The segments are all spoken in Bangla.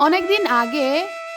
অনেকদিন আগে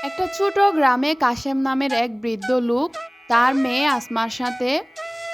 একটা ছোট গ্রামে কাশেম নামের এক বৃদ্ধ লোক তার মেয়ে আসমার সাথে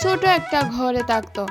ছোট একটা ঘরে থাকতো।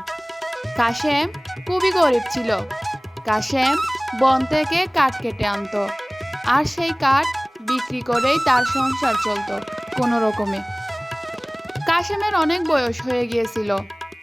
কাশেম খুবই গরিব ছিল। কাশেম বন থেকে কাঠ কেটে আনতো আর সেই কাঠ বিক্রি করেই তার সংসার চলতো কোনো রকমে। কাশেমের অনেক বয়স হয়ে গিয়েছিল।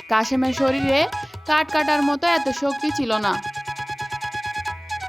কাশেমের শরীরে কাঠ কাটার মতো এত শক্তি ছিল না।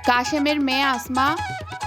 কাশেমের মেয়ে আসমা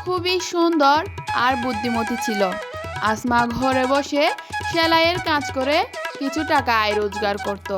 খুবই সুন্দর আর বুদ্ধিমতী ছিল। আসমা ঘরে বসে সেলাইয়ের কাজ করে কিছু টাকা আয় রোজগার করত।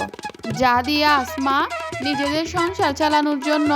যা দিয়ে আসমা নিজেদের সংসার চালানোর জন্য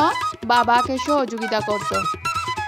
বাবাকে সহযোগিতা করত।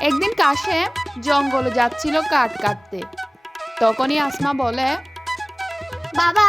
একদিন কাশে জঙ্গলে যাচ্ছিল কাঠ কাটতে। তখনই আসমা বলে, বাবা,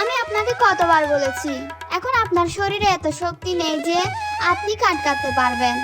আমি আপনাকে কতবার বলেছি, এখন আপনার শরীরে এত শক্তি নেই যে আপনি কাট কাটতে পারবেন।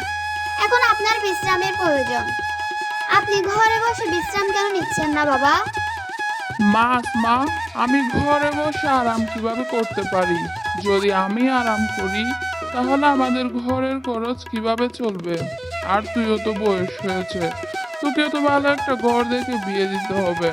এখন আপনার বিশ্রামের প্রয়োজন। আপনি ঘরে বসে বিশ্রাম কেন নিচ্ছেন না, বাবা? মা মা, আমি ঘরে বসে আরাম কীভাবে করতে পারি? যদি আমি আরাম করি, তাহলে আমাদের ঘরের খরচ কীভাবে চলবে? আর তুইও তো বয়স হয়েছে। তোকে তো ভালো একটা ঘর দেখে বিয়ে দিতে হবে।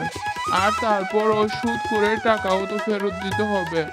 আর তারপর ওই সুদ করে টাকাও তো ফেরত দিতে হবে।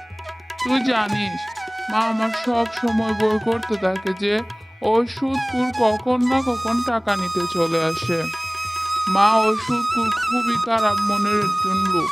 তুই জানিস, মা আমার সব সময় বই করতে থাকে যে ওই সুদকুর কখন না কখন টাকা নিতে চলে আসে। মা সুদকুর খুবই খারাপ মনের একজন লোক।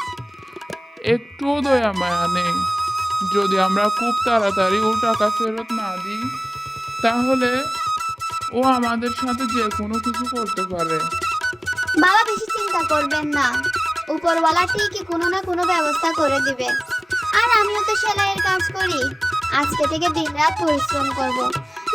একটুও দয়া মায়া নেই। যদি আমরা খুব তাড়াতাড়ি ও টাকা ফেরত না দিই তাহলে ও আমাদের সাথে যে কোনো কিছু করতে পারে। বাবা বেশি চিন্তা করবেন না। উপরওয়ালা ঠিকই কোনো না কোনো ব্যবস্থা করে দিবে। আর আমিও তো সেলাইয়ের কাজ করি। আজকে থেকে দিনরাত পরিশ্রম করব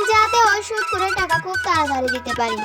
যাতে ওই সুদ করে টাকা খুব তাড়াতাড়ি দিতে পারি।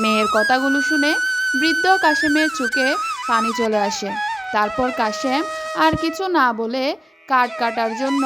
মেয়ের কথাগুলো শুনে বৃদ্ধ কাশেমের চোখে পানি চলে আসে। তারপর কাশেম আর কিছু না বলে কাঠ কাটার জন্য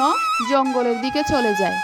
জঙ্গলের দিকে চলে যায়।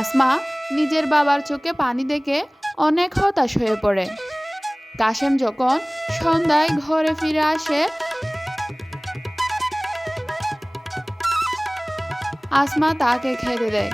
আসমা নিজের বাবার চোখে পানি দেখে অনেক হতাশ হয়ে পড়ে। কাশেম যখন সন্ধ্যায় ঘরে ফিরে আসে, আসমা তাকে খেতে দেয়।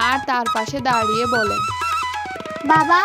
আর তার পাশে দাঁড়িয়ে বলে বাবা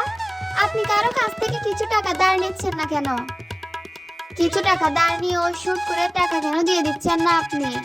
আপনি কারও কাছ থেকে কিছু টাকা ধার নিচ্ছেন না কেন? কিছু টাকা ধার নিয়ে ওই সুদ করে টাকা কেন দিয়ে দিচ্ছেন না আপনি?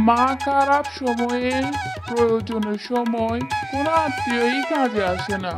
মা খারাপ সময়ে প্রয়োজনের সময় কোনো আত্মীয়ই কাজে আসে না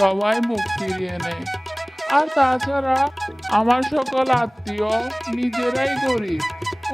সবাই মুখ ফিরিয়ে নেয়। আর তাছাড়া আমার সকল আত্মীয় নিজেরাই গরিব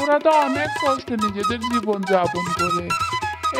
ওরা তো অনেক কষ্টে নিজেদের জীবন যাপন করে।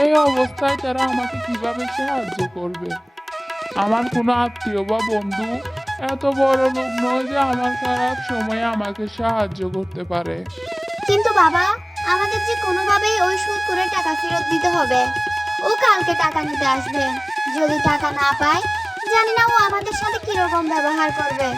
এই অবস্থায় তারা আমাকে কীভাবে সাহায্য করবে? আমার কোনো আত্মীয় বা বন্ধু এত বড় লোক নয় যে আমার খারাপ সময়ে আমাকে সাহায্য করতে পারে। কিন্তু বাবা আমাদের যে কোনোভাবেই ওই সুদ করে টাকা ফেরত দিতে হবে। ও কালকে টাকা নিতে আসবে। যদি টাকা না পায় জানি না ও আমাদের সাথে কীরকম ব্যবহার করবে।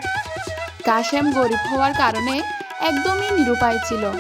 কাশেম গরিব হওয়ার কারণে একদমই নিরুপায় ছিল।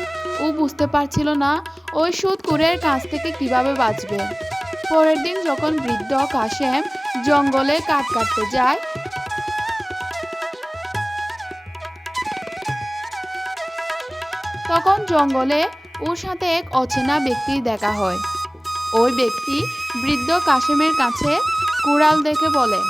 ও বুঝতে পারছিল না ওই সুদকুরের কাছ থেকে কীভাবে বাঁচবে। পরের দিন যখন বৃদ্ধ কাশেম জঙ্গলে কাঠ কাটতে যায়, তখন জঙ্গলে ওর সাথে এক অচেনা ব্যক্তির দেখা হয়। ওই ব্যক্তি বৃদ্ধ কাশেমের কাছে কুড়াল দেখে বলে,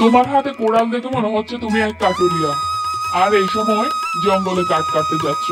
তোমার হাতে কোড়াল দেখে মনে হচ্ছে তুমি এক কাটুরিয়া আর এই সময় জঙ্গলে কাঠ কাটতে যাচ্ছ।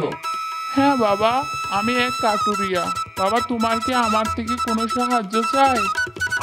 হ্যাঁ বাবা আমি এক কাটুরিয়া। বাবা তোমার কি আমার থেকে কোনো সাহায্য চাই?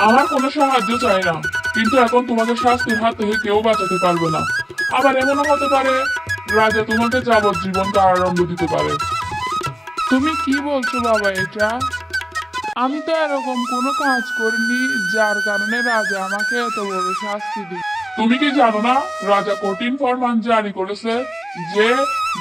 আমার কোনো সাহায্য চাই না কিন্তু এখন তোমাকে শাস্তির হাত থেকে কেউ বাঁচাতে পারবে না। আবার এমনও হতে পারে রাজা তোমাকে যাবজ্জীবন কারাদণ্ড দিতে পারে। তুমি কি বলছো বাবা এটা? আমি তো এরকম কোনো কাজ করিনি যার কারণে রাজা আমাকে এত বড় শাস্তি দিই তুমি কি জানো না রাজা কঠিন ফরমান জারি করেছে যে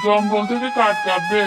জঙ্গল থেকে কাঠ কাটবে।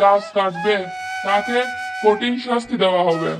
গাছ কাটবে, তাকে কঠিন শাস্তি দেওয়া হবে।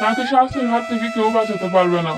তাকে শাস্তির হাত থেকে কেউ বাঁচাতে পারবে না।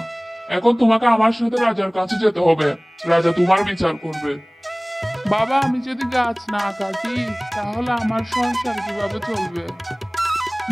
এখন তোমাকে আমার সাথে রাজার কাছে যেতে হবে। রাজা তোমার বিচার করবে। বাবা, আমি যদি গাছ না কাটি, তাহলে আমার সংসার কীভাবে চলবে?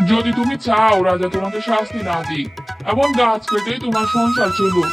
যদি তুমি চাও রাজা তোমাকে শাস্তি না দিই এবং গাছ কেটেই তোমার সংসার চলুক,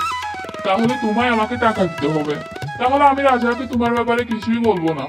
তাহলে তোমায় আমাকে টাকা দিতে হবে। তাহলে আমি রাজাকে তোমার ব্যাপারে কিছুই বলব না।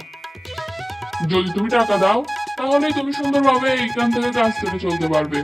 যদি তুমি টাকা দাও তাহলেই তুমি সুন্দরভাবে এইখান থেকে থেকে চলতে পারবে।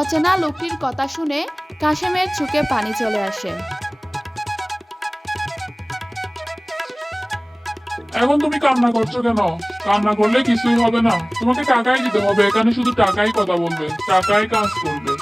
অচেনা লোকটির কথা শুনে কাশেমের চোখে পানি চলে আসে। এখন তুমি কান্না করছ কেন? কান্না করলে কিছুই হবে না। তোমাকে টাকাই দিতে হবে এখানে শুধু টাকাই কথা বলবে টাকাই কাজ করবে।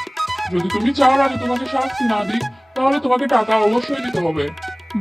যদি তুমি চাও আগে তোমাকে শাস্তি না দিই তাহলে তোমাকে টাকা অবশ্যই দিতে হবে।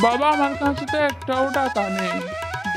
বাবা আমার কাছে তো একটাও টাকা নেই।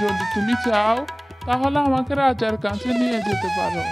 যদি তুমি চাও তাহলে আমাকে রাজার কাছে নিয়ে যেতে পারো।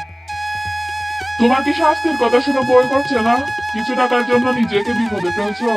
তোমার কি শাস্তির কথা শুনে বই করছে না? কিছু টাকার জন্য নিজেকে বিপদে ফেলছো।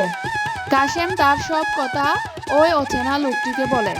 কাশেম তার সব কথা ওই অচেনা লোকটিকে বলে।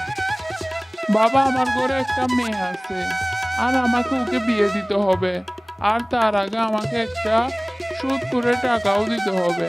বাবা আমার ঘরে একটা মেয়ে আছে। আর আমাকে ওকে বিয়ে দিতে হবে। আর তার আগে আমাকে একটা সুদ করে টাকাও দিতে হবে।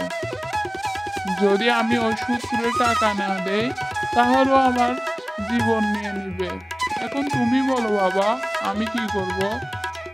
যদি আমি ওই সুদ করে টাকা না দেই তাহলেও আমার জীবন নিয়ে নিবে। এখন তুমি বলো বাবা আমি কি করব?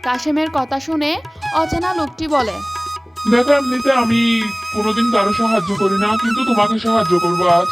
কাশেমের কথা শুনে অচেনা লোকটি বলে দেখো এমনিতে আমি কোনোদিন কারও সাহায্য করি না কিন্তু তোমাকে সাহায্য করব আজ।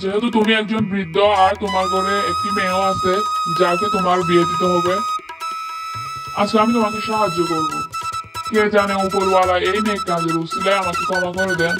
যেহেতু তুমি একজন বৃদ্ধ আর তোমার ঘরে একটি মেয়েও আছে যাকে তোমার বিয়ে দিতে হবে আজকে আমি তোমাকে সাহায্য করব। কে জানে উপরওয়ালা এই মেয়ে কাজের উসিলায় আমাকে ক্ষমা করে দেন।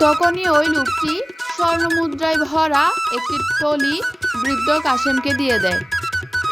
তখনই ওই লোকটি স্বর্ণমুদ্রায় ভরা একটি টলি বৃদ্ধ কাশেমকে দিয়ে দেয়।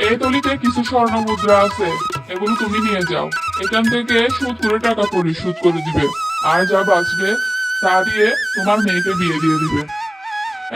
এই তলিতে কিছু স্বর্ণ মুদ্রা আছে এগুলো তুমি নিয়ে যাও। এখান থেকে সুদ করে টাকা পরিশোধ করে দিবে। আর যা বাঁচবে তা দিয়ে তোমার মেয়েকে বিয়ে দিয়ে দিবে।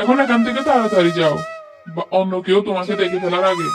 এখন এখান থেকে তাড়াতাড়ি যাও অন্য কেউ তোমাকে দেখে ফেলার আগে।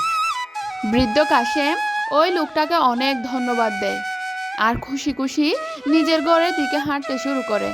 বৃদ্ধ কাশেম ওই লোকটাকে অনেক ধন্যবাদ দেয় আর খুশি খুশি নিজের ঘরের দিকে হাঁটতে শুরু করে।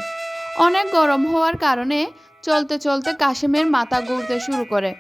অনেক গরম হওয়ার কারণে চলতে চলতে কাশেমের মাথা ঘুরতে শুরু করে,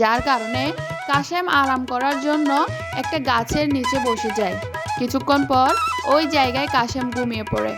যার কারণে কাশেম আরাম করার জন্য একটা গাছের নিচে বসে যায়। কিছুক্ষণ পর ওই জায়গায় কাশেম ঘুমিয়ে পড়ে।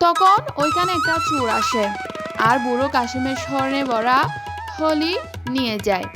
তখন ওইখানে একটা চোর আসে আর বুড়ো কাশেমের স্বর্ণে ভরা থলি নিয়ে যায়।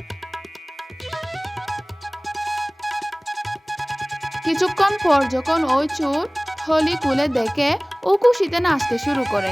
কিছুক্ষণ পর যখন ওই চোর থলি খুলে দেখে ও খুশিতে নাচতে শুরু করে।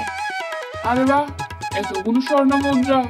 আরে বাহ! এতগুলো স্বর্ণ মুদ্রা?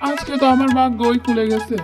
আজকে তো আমার ভাগ্যই খুলে গেছে।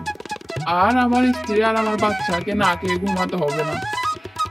আর আমার স্ত্রী আর আমার বাচ্চাকে না খেয়ে ঘুমাতে হবে না।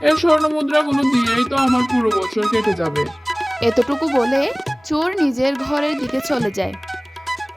এই স্বর্ণ মুদ্রাগুলো দিয়েই তো আমার পুরো বছর কেটে যাবে। এতটুকু বলে চোর নিজের ঘরের দিকে চলে যায়।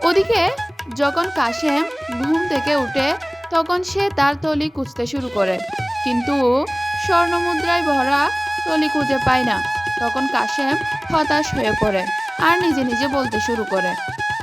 ওদিকে যখন কাশেম ঘুম থেকে উঠে, তখন সে তার তলি খুঁজতে শুরু করে। কিন্তু স্বর্ণমুদ্রায় ভরা তলি খুঁজে পায় না। তখন কাশেম হতাশ হয়ে পড়ে। আর নিজে নিজে বলতে শুরু করে।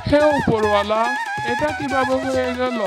হে উপরওয়ালা, এটা কীভাবে হয়ে গেল?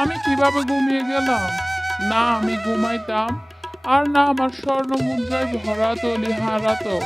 আমি কীভাবে ঘুমিয়ে গেলাম? না আমি ঘুমাইতাম, আর না আমার স্বর্ণ মুদ্রায় ভরা তলি হারাতো।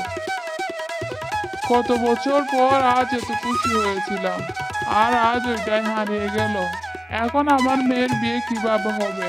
কত বছর পর আজ এত খুশি হয়েছিলাম, আর আজ ওইটাই হারিয়ে গেল। এখন আমার মেয়ের বিয়ে কীভাবে হবে?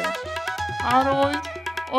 আর ওই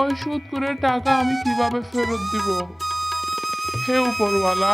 ওই সুদ করে টাকা আমি কীভাবে ফেরত দিব? হে উপরওয়ালা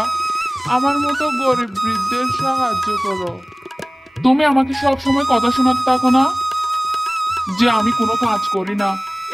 আমার মতো গরিব বৃদ্ধের সাহায্য করো। তুমি আমাকে সব সময় কথা শোনাতে থাকো না, যে আমি কোনো কাজ করি না।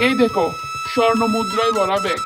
এই দেখো স্বর্ণ মুদ্রায় ভরা ব্যাগ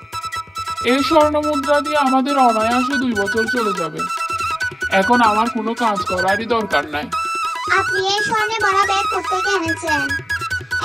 এই স্বর্ণ মুদ্রা দিয়ে আমাদের অনায়াসে দুই বছর চলে যাবে। এখন আমার কোনো কাজ করারই দরকার নাই। আপনি এই স্বর্ণে ভরা ব্যাগ কোথেকে এনেছেন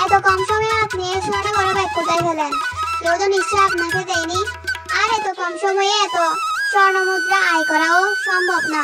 এত কম সময়ে আপনি এই স্বর্ণে ভরা ব্যাগ কোথায় পেলেন কেউ তো নিশ্চয় আপনাকে দেয়নি। আর এত কম সময়ে এত স্বর্ণ মুদ্রা আয় করাও সম্ভব না।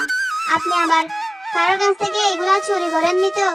আপনি আবার কারোর কাছ থেকে এগুলা চুরি করেননি তো?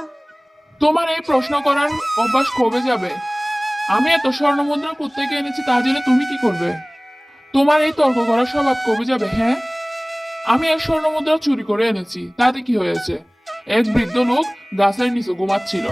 তোমার এই প্রশ্ন করার অভ্যাস কবে যাবে? আমি এত স্বর্ণমুদ্রা কোথেকে এনেছি তা জেনে তুমি কি করবে? তোমার এই তর্ক করার স্বভাব কবে যাবে হ্যাঁ? আমি এক স্বর্ণমুদ্রা চুরি করে এনেছি তাতে কি হয়েছে? এক বৃদ্ধ লোক গাছের নিচে ঘুমাচ্ছিল।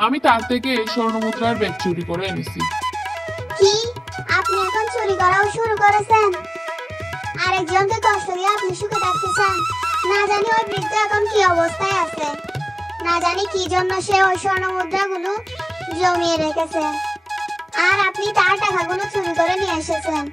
আমি তার থেকে এই স্বর্ণমুদ্রার ব্যাগ চুরি করে এনেছি। কি? আপনি এখন চুরি করাও শুরু করেছেন? আরেকজনকে কষ্ট দিয়ে আপনি সুখে থাকতে চান। না জানি ওই বৃদ্ধ এখন কি অবস্থায় আছে। না জানি কি জন্য সে ওই স্বর্ণ মুদ্রাগুলো জমিয়ে রেখেছে। আর আপনি তার টাকাগুলো চুরি করে নিয়ে এসেছেন।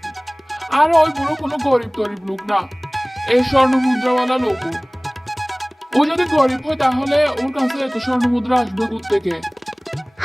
আর ওই বুড়ো কোনো গরিব গরিব লোক না। এই স্বর্ণ মুদ্রাওয়ালা লোক। ও। ও যদি গরিব হয় তাহলে ওর কাছে এত স্বর্ণ মুদ্রা আসবে থেকে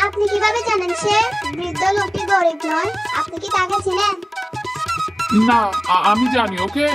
আপনি কীভাবে জানেন সে বৃদ্ধ লোকটি গরিব নয়? আপনি কি তাকে চিনেন? না আমি জানি ওকে?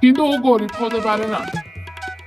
কিন্তু ও গরিব হতে পারে না।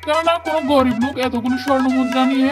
কেননা কোনো গরিব লোক এতগুলো স্বর্ণ মুদ্রা নিয়ে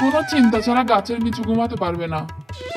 কোনো চিন্তা ছাড়া গাছের নিচে ঘুমাতে পারবে না।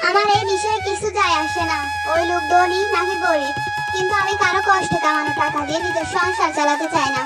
আমার এই বিষয়ে কিছু যায় আসে না। ওই লোক ধনী নাকি গরিব? কিন্তু আমি কারও কষ্টে কামানো টাকা দিয়ে নিজের সংসার চালাতে চাই না।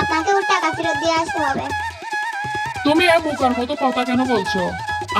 আপনাকে ওর টাকা ফেরত দিয়ে আসতে হবে। তুমি এক বোকার মতো কথা কেন বলছো?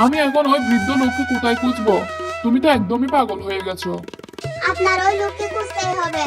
আমি এখন ওই বৃদ্ধ লোককে কোথায় খুঁজবো? তুমি তো একদমই পাগল হয়ে গেছো। আপনার ওই লোককে খুঁজতেই হবে।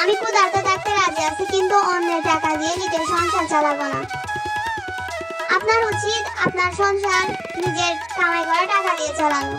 আমি ক্ষুধার্ত থাকতে রাজি আছি, কিন্তু অন্যের টাকা দিয়ে নিজের সংসার চালাবো না। আপনার উচিত আপনার সংসার নিজের কামাই করা টাকা দিয়ে চালানো।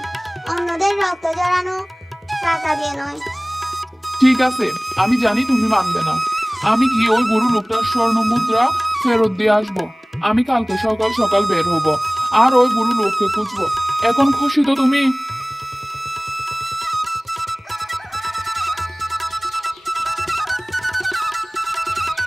অন্যদের রক্ত জড়ানো টাকা দিয়ে নয়। ঠিক আছে, আমি জানি তুমি মানবে না। আমি কি ওই বুড়ো লোকটার স্বর্ণ মুদ্রা ফেরত দিয়ে আসব? আমি কালকে সকাল সকাল বের হব, আর ওই বুড়ো লোককে খুঁজবো। এখন খুশি তো তুমি?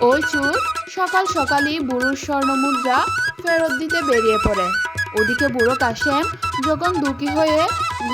ওই চুর সকাল সকালই বুড়োর স্বর্ণ মুদ্রা ফেরত দিতে বেরিয়ে পড়ে। ওদিকে বুড়ো কাশেম যখন দুঃখী হয়ে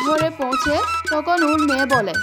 ঘরে পৌঁছে, তখন ওর মেয়ে বলে,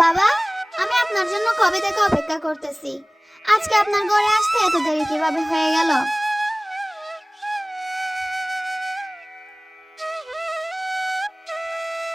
বাবা, আমি আপনার জন্য কবে থেকে অপেক্ষা করতেছি? আজকে আপনার ঘরে আসতে এত দেরি কীভাবে হয়ে গেল?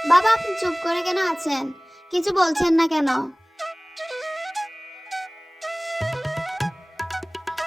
বাবা আপনি চুপ করে কেন আছেন? কিছু বলছেন না কেন?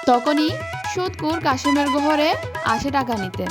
তখনই সুদকুর কাশিমের ঘরে আসে টাকা নিতে।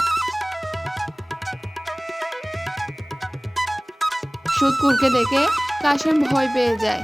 সুদকুরকে দেখে কাশিম ভয় পেয়ে যায়।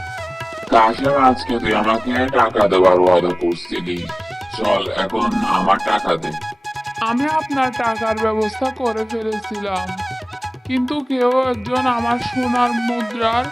কাশেম আজকে তুই আমাকে টাকা দেওয়ার ওয়াদা করছিলি। চল এখন আমার টাকা দে। আমি আপনার টাকার ব্যবস্থা করে ফেলেছিলাম। কিন্তু কেউ একজন আমার সোনার মুদ্রার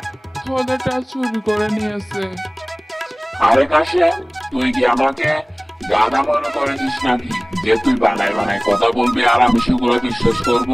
থলেটা চুরি করে নিয়েছে। আরে কাশেম তুই কি আমাকে গাধা মনে করেছিস নাকি যে তুই বানায় বানায় কথা বলবি আর আমি সেগুলো বিশ্বাস করব?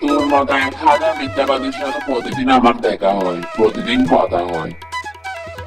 তোর মতো এক হাজার মিথ্যাবাদীর সাথে প্রতিদিন আমার দেখা হয়, প্রতিদিন কথা হয়।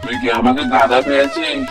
তুই কি আমাকে গাধা পেয়েছিস?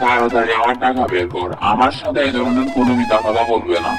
তাড়াতাড়ি আমার টাকা বের কর, আমার সাথে এই ধরনের কোনো মিথ্যা কথা বলবে না।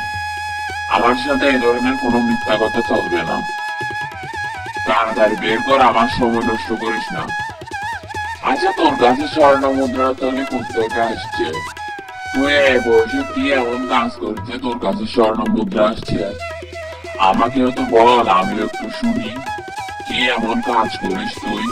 আমার সাথে এই ধরনের কোনো মিথ্যা কথা চলবে না। তাড়াতাড়ি বের কর আমার সময় নষ্ট করিস না। আচ্ছা তোর কাছে স্বর্ণ মুদ্রা তলে থেকে আসছে। তুই এই বয়সে কি এমন কাজ করছে তোর কাছে স্বর্ণ মুদ্রা আসছে? আমাকেও তো বল আমি একটু শুনি। কি এমন কাজ করিস তুই?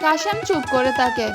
কাশেম চুপ করে থাকে।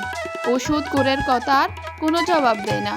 ও সুদকুরের কথার কোনো জবাব দেয় না।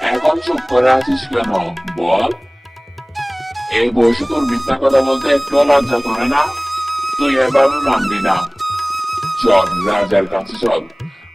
এখন চুপ করে আছিস কেন? বল। এই বয়সে তোর মিথ্যা কথা বলতে একটু লজ্জা করে না? তুই এভাবে মানবি না। চল রাজার কাছে চল।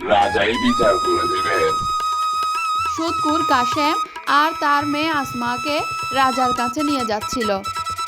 রাজাই বিচার করে দেবে। সুদকুর কাশেম আর তার মেয়ে আসমাকে রাজার কাছে নিয়ে যাচ্ছিল।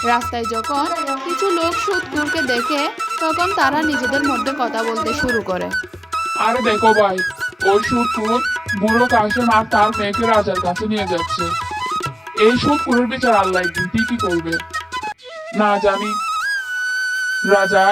রাস্তায় যখন কিছু লোক সুদকুরকে দেখে তখন তারা নিজেদের মধ্যে কথা বলতে শুরু করে। আরে দেখো ভাই ওই সুদকুর বুড়ো কাশেম আর তার মেয়েকে রাজার কাছে নিয়ে যাচ্ছে। এই সুদকুরের বিচার আল্লাহ একদিন কি করবে। না জানি রাজা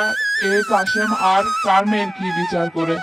এ কাশেম আর কার মেয়ের কি বিচার করে।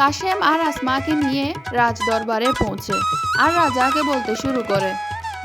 কাশেম আর আসমাকে নিয়ে রাজ দরবারে পৌঁছে। আর রাজাকে বলতে শুরু করে।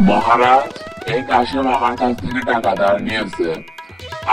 মহারাজ এই কাশেম আমার কাছ থেকে টাকা ধার নিয়েছে।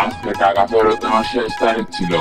আজকে টাকা ফেরত দেওয়ার শেষ তারিখ ছিল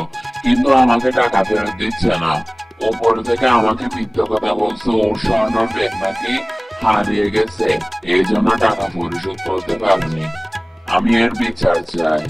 কিন্তু আমাকে টাকা ফেরত দিচ্ছে না। ওপর থেকে আমাকে মিথ্যে কথা বলছে ওর স্বর্ণর ব্যাগ নাকি হারিয়ে গেছে। এই জন্য টাকা পরিশোধ করতে পারিনি। আমি এর বিচার চাই।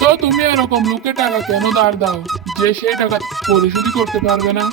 তো তুমি এরকম লোকে টাকা কেন ধার দাও? যে সেই টাকা পরিশোধই করতে পারবে না।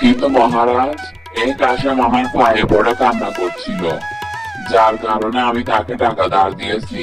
কিন্তু মহারাজ, এই কাশেম আমার পায়ে পড়ে কান্না করছিল। যার কারণে আমি তাকে টাকা ধার দিয়েছি।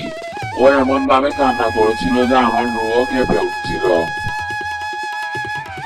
ও এমন ভাবে কান্না করেছিল যে আমার রুহ কেঁপে উঠছিল।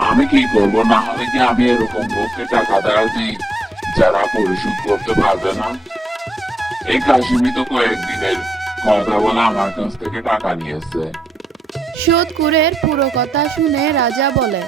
আমি কি করব? না হলে কি আমি এরকম লোককে টাকা ধার দিই, যারা পরিশোধ করতে পারবে না? এই কাশিমি তো কয়েকদিনের কথা বলে আমার কাছ থেকে টাকা নিয়েছে। সুদকুরের পুরো কথা শুনে রাজা বলে,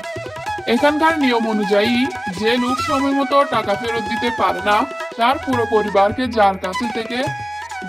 এখানকার নিয়ম অনুযায়ী, যে লোক সময় মতো টাকা ফেরত দিতে পারে না, তার পুরো পরিবারকে যার কাছে থেকে,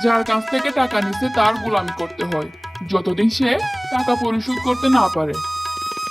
যার কাছ থেকে টাকা নিচ্ছে তার গোলামি করতে হয়। যতদিন সে টাকা পরিশোধ করতে না পারে।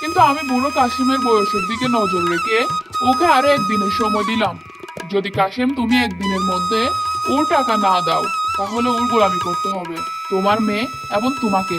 কিন্তু আমি বুড়ো কাশিমের বয়সের দিকে নজর রেখে ওকে আরও একদিনের সময় দিলাম। যদি কাশিম তুমি একদিনের মধ্যে ওর টাকা না দাও, তাহলে ওর গোলামি করতে হবে। তোমার মেয়ে এবং তোমাকে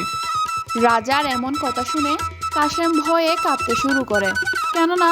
রাজার এমন কথা শুনে কাশেম ভয়ে কাঁপতে শুরু করে। কেননা,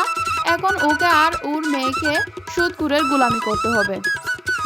এখন ওকে আর ওর মেয়েকে সুদকুরের গোলামি করতে হবে।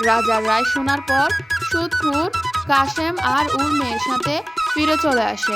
রাজার রায় শোনার পর সুদকুর কাশেম আর ওর মেয়ের সাথে ফিরে চলে আসে।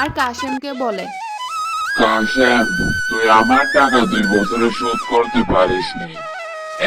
আর কাশেমকে বলে, কাশেম, তুই আমার টাকা দুই বছরে শোধ করতে পারিসনি।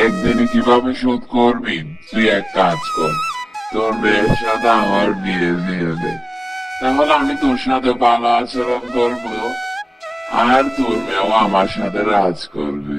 একদিনে কীভাবে শোধ করবি? তুই এক কাজ কর, তোর মেয়ের সাথে আমার বিয়ে দিয়ে দে। তাহলে আমি তোর সাথে ভালো আচরণ করব। আর তোর মেয়েও আমার সাথে রাজ করবে।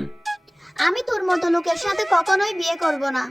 আমি তোর মতো লোকের সাথে কখনোই বিয়ে করব না।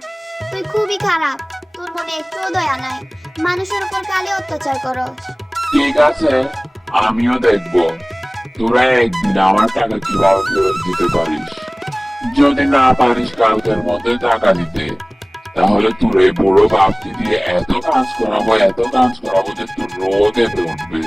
তুই খুবই খারাপ। তোর মনে একটুও দয়া নাই। মানুষের উপর কালে অত্যাচার করো। ঠিক আছে আমিও দেখব। তোরা একদিন আমার টাকা কীভাবে ফেরত দিতে পারিস? যদি না পারিস কালকের মধ্যে টাকা দিতে। তাহলে তোর এই বুড়ো বাপকে দিয়ে এত কাজ করাবো এত কাজ করাবো যে তোর রোদ উঠবে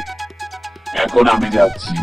এখন আমি যাচ্ছি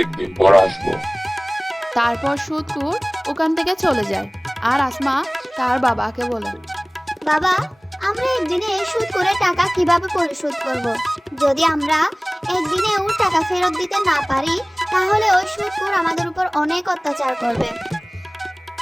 একদিন পর আসব। তারপর সুদকুর ওখান থেকে চলে যায়। আর আসমা তার বাবাকে বলে বাবা আমরা একদিনে এই সুদ করে টাকা কীভাবে পরিশোধ করব। যদি আমরা একদিনে ওর টাকা ফেরত দিতে না পারি তাহলে ওই সুদকুর আমাদের উপর অনেক অত্যাচার করবে।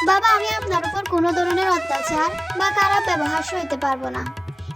বাবা, আমি আপনার উপর কোনো ধরনের অত্যাচার বা খারাপ ব্যবহার সইতে পারব না।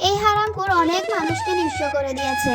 এই হারামপুর অনেক মানুষকে নিঃস্ব করে দিয়েছে।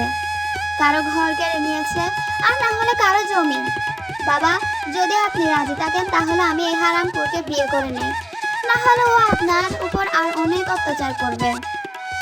কারও ঘর কেড়ে নিয়েছে, আর না হলে কারও জমি। বাবা, যদি আপনি রাজি থাকেন, তাহলে আমি এই হারামপুরকে বিয়ে করে নেই। না হলে ও আপনার উপর আর অনেক অত্যাচার করবে।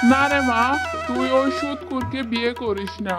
না রে মা, তুই ওই সুদকুরকে বিয়ে করিস না।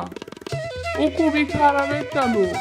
ও খুবই খারাপ একটা লোক।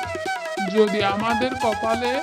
যদি আমাদের কপালে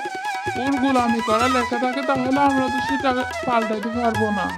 ওর গোলামি করা লেখা থাকে তাহলে আমরা তো সেটা পাল্টাইতে পারব না।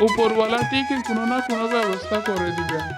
উপরওয়ালা ঠিকই কোনো না কোনো ব্যবস্থা করে দিবেন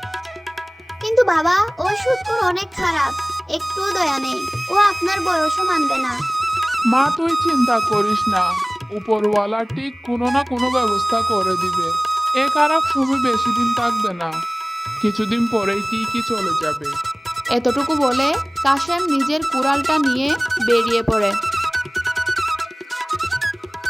কিন্তু বাবা ওই সুৎকুর অনেক খারাপ। একটু দয়া নেই। ও আপনার বয়সও মানবে না। মা তুই চিন্তা করিস না। উপরওয়ালা ঠিক কোনো না কোনো ব্যবস্থা করে দিবে। এ খারাপ সময় বেশি দিন থাকবে না। কিছুদিন পরেই ঠিকই চলে যাবে। এতটুকু বলে কাশেম নিজের কুড়ালটা নিয়ে বেরিয়ে পড়ে।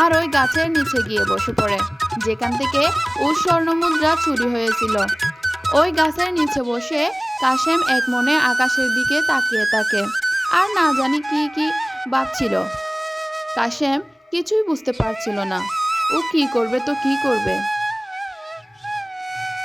আর ওই গাছের নিচে গিয়ে বসে পড়ে, যেখান থেকে ওর স্বর্ণমুদ্রা চুরি হয়েছিল। ওই গাছের নিচে বসে কাশেম এক মনে আকাশের দিকে তাকিয়ে থাকে, আর না জানি কি কি ভাবছিল। কাশেম কিছুই বুঝতে পারছিল না, ও কি করবে তো কি করবে।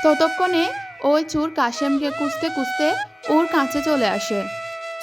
ততক্ষণে ওই চোর কাশেমকে খুঁজতে খুঁজতে ওর কাছে চলে আসে।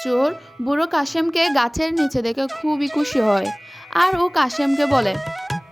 চোর বুড়ো কাশেমকে গাছের নিচে দেখে খুবই খুশি হয় আর ও কাশেমকে বলে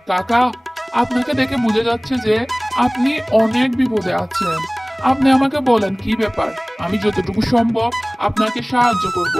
কাকা আপনাকে দেখে বোঝা যাচ্ছে যে আপনি অনেক বিপদে আছেন। আপনি আমাকে বলেন কি ব্যাপার? আমি যতটুকু সম্ভব আপনাকে সাহায্য করব।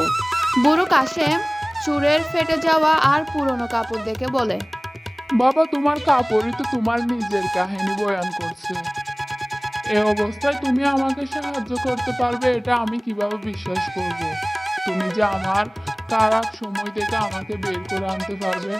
বুড়ো কাশেম চুরের ফেটে যাওয়া আর পুরনো কাপড় দেখে বলে বাবা তোমার কাপড়ই তো তোমার নিজের কাহিনী বয়ান করছে। এ অবস্থায় তুমি আমাকে সাহায্য করতে পারবে এটা আমি কীভাবে বিশ্বাস করব? তুমি যে আমার খারাপ সময় থেকে আমাকে বের করে আনতে পারবে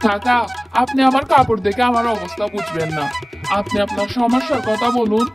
কাকা আপনি আমার কাপড় দেখে আমার অবস্থা বুঝবেন না। আপনি আপনার সমস্যার কথা বলুন।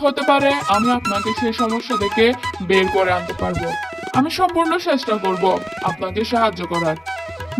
হতে পারে আমি আপনাকে সেই সমস্যা থেকে বের করে আনতে পারব। আমি সম্পূর্ণ চেষ্টা করব আপনাকে সাহায্য করার।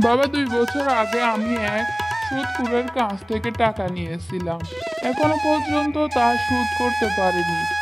বাবা, দুই বছর আগে আমি এক সুদকুরের কাছ থেকে টাকা নিয়েছিলাম। এখনও পর্যন্ত তার সুদ করতে পারিনি।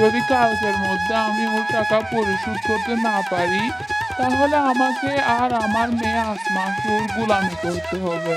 যদি কালকের মধ্যে আমি ওর টাকা পরিশোধ করতে না পারি তাহলে আমাকে আর আমার মেয়ে আসমাকে ওর গোলামি করতে হবে।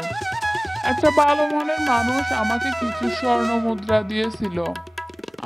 একটা ভালো মনের মানুষ আমাকে কিছু স্বর্ণ মুদ্রা দিয়েছিল।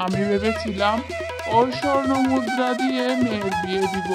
আমি ভেবেছিলাম ওই স্বর্ণ মুদ্রা দিয়ে মেয়ের বিয়ে দিব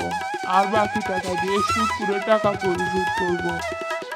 আর বাকি টাকা দিয়ে সুদ করে টাকা পরিশোধ করব।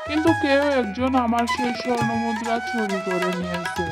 কিন্তু কেউ একজন আমার সেই স্বর্ণ মুদ্রা চুরি করে নিয়েছে।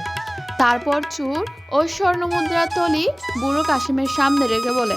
তারপর চুর ওই স্বর্ণ মুদ্রা তলি বুড়ো কাশেমের সামনে রেখে বলে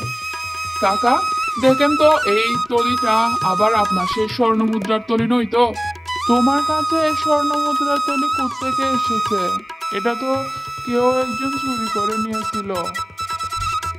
কাকা দেখেন তো, এই তলিটা আবার আপনার সেই স্বর্ণ মুদ্রার তলি নই তো? তোমার কাছে এই স্বর্ণ মুদ্রার তলি থেকে এসেছে? এটা তো কেউ একজন চুরি করে নিয়েছিল।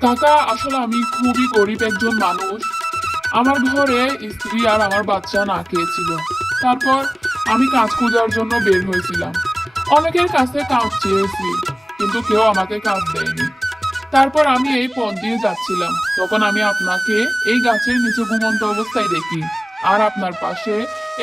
কাকা, আসলে আমি খুবই গরিব একজন মানুষ। আমার ঘরে স্ত্রী আর আমার বাচ্চা না খেয়েছিল। তারপর আমি কাজ খোঁজার জন্য বের হয়েছিলাম। অনেকের কাছে কাজ চেয়েছি, কিন্তু কেউ আমাকে কাজ দেয়নি। তারপর আমি এই পথ দিয়ে যাচ্ছিলাম। তখন আমি আপনাকে এই গাছের নিচে ঘুমন্ত অবস্থায় দেখি আর আপনার পাশে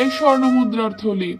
এই স্বর্ণ মুদ্রার থলি।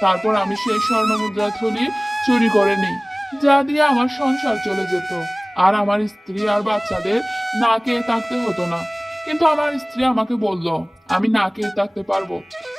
তারপর আমি সেই স্বর্ণ মুদ্রার থলি চুরি করে নিই, যা দিয়ে আমার সংসার চলে যেত। আর আমার স্ত্রী আর বাচ্চাদের না খেয়ে থাকতে হতো না। কিন্তু আমার স্ত্রী আমাকে বলল, আমি না খেয়ে থাকতে পারব।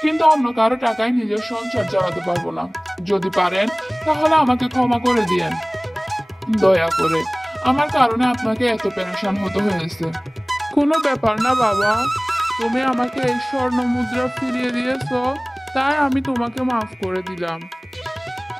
কিন্তু অন্য কারও টাকায় নিজের সংসার চালাতে পারব না। যদি পারেন, তাহলে আমাকে ক্ষমা করে দিয়েন। দয়া করে। আমার কারণে আপনাকে এত পেরেশান হতে হয়েছে। কোনো ব্যাপার না, বাবা। তুমি আমাকে এই স্বর্ণ মুদ্রা ফিরিয়ে দিয়েছ, তাই আমি তোমাকে মাফ করে দিলাম।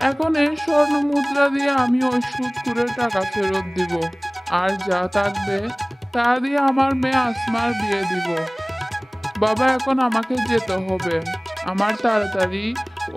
এখন এই স্বর্ণ মুদ্রা দিয়ে আমি ওই সুদ করে টাকা ফেরত দিব, আর যা থাকবে তা দিয়ে আমার মেয়ে আসমার বিয়ে দিব। বাবা, এখন আমাকে যেতে হবে। আমার তাড়াতাড়ি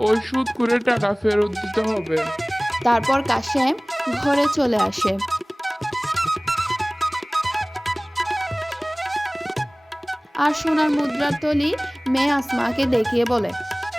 ওই সুদ করে টাকা ফেরত দিতে হবে। তারপর কাশেম ঘরে চলে আসে। আর সোনার মুদ্রার তলি মেয়ে আসমাকে দেখিয়ে বলে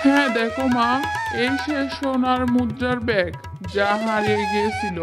হ্যাঁ দেখো মা এই সে সোনার মুদ্রার ব্যাগ যা হারিয়ে গিয়েছিল।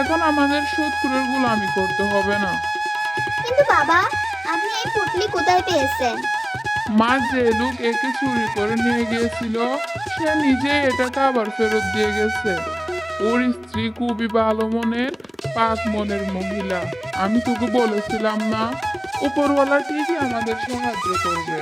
এখন আমাদের শত্রুর গুলামি করতে হবে না। কিন্তু বাবা আপনি এই পুটলি কোথায় পেয়েছেন? মা যে লোক একে চুরি করে নিয়ে গিয়েছিল সে নিজে এটাকে আবার ফেরত দিয়ে গেছে। ওর স্ত্রী খুবই ভালো মনের পাক মনের মহিলা। আমি তোকে বলেছিলাম না উপরওয়ালা ঠিকই আমাদের সাহায্য করবে।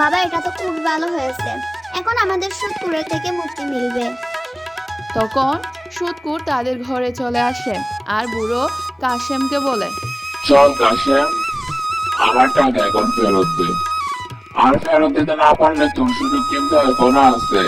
বাবা এটা তো খুব ভালো হয়েছে। এখন আমাদের শত্রুরের থেকে মুক্তি মিলবে। তখন সুদকুর তাদের ঘরে চলে আসে আর বুড়ো কাশেমকে বলে চল কাশেম আমার টাকা এখন ফেরত দে। আর ফেরত দিতে না পারলে তোর সুযোগ কিন্তু এখনও আছে।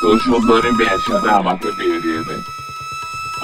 তোর সুন্দরী মেয়ের সাথে আমাকে বিয়ে দিয়ে দে।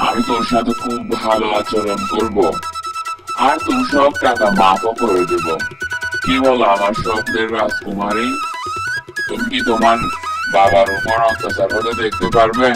আমি তোর সাথে খুব ভালো আচরণ করব। আর তোর সব টাকা মাফও করে দেব। কি বলো আমার স্বপ্নের রাজকুমারী? তুমি কি তোমার বাবার উপর অত্যাচার হতে দেখতে পারবে?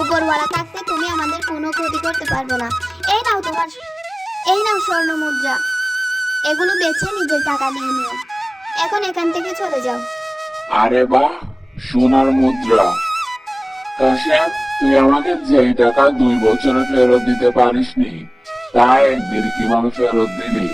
উপরওয়ালা থাকতে তুমি আমাদের কোনো ক্ষতি করতে পারবে না। এই নাও তোমার এই নাও স্বর্ণ মুদ্রা। এগুলো বেছে নিজের টাকা নিয়ে নিও। এখন এখান থেকে চলে যাও। আরে বাহ সোনার মুদ্রা। কাশেম তুই আমাকে যে টাকা দুই বছরে ফেরত দিতে পারিসনি তা একদিন কীভাবে ফেরত দিলি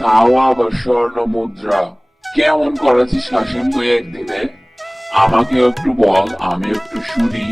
তাও আবার স্বর্ণ মুদ্রা। কেমন করেছিস কাশেম তুই একদিনে? আমাকে একটু বল আমি একটু শুনি।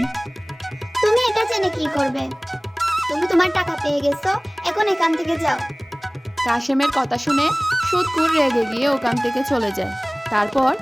তুমি এটা জেনে কি করবে? তুমি তোমার টাকা পেয়ে গেছো এখন এখান থেকে যাও। কাশেমের কথা শুনে সুদকুর রেগে গিয়ে ওখান থেকে চলে যায়। তারপর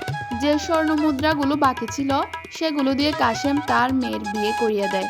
যে স্বর্ণ মুদ্রাগুলো বাকি ছিল সেগুলো দিয়ে কাশেম তার মেয়ের বিয়ে করিয়ে দেয়।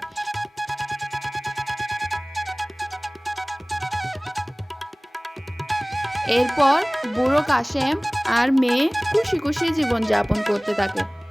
এরপর বুড়ো কাশেম আর মেয়ে খুশি খুশি জীবনযাপন করতে থাকে।